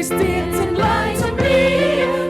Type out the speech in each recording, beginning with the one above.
ริสเตียนทั้งหลายจงนี้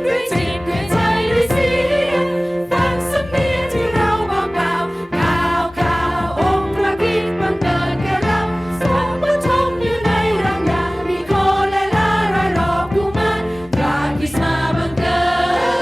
ด้วยจด้วยใจด้วยเสียงฟังเนียงที่เราเบาๆข่าวข่าวองค์พระกิจบังเกิดแก่เาสมบูรณ์ชมอยู่ในรังยามีโคและลาระรอกดูมันพระกิสมาบังเกิ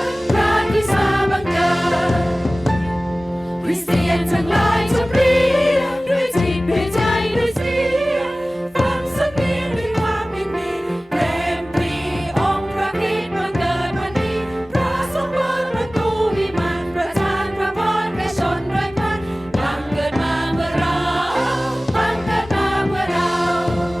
ดพระกิสมาบังเกิดคริสเตียนทั้งหลาย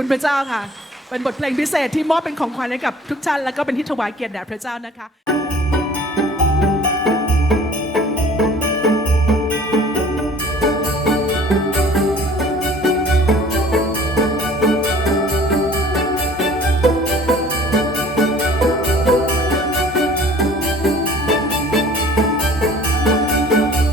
คุณพระเจ้าค่ะ เป็นบทเพลงพิเศษที่มอบเป็นของขวัญให้กับทุกท่าน แล้วก็เป็นที่ถวายเกียรติแด่พระเจ้านะคะ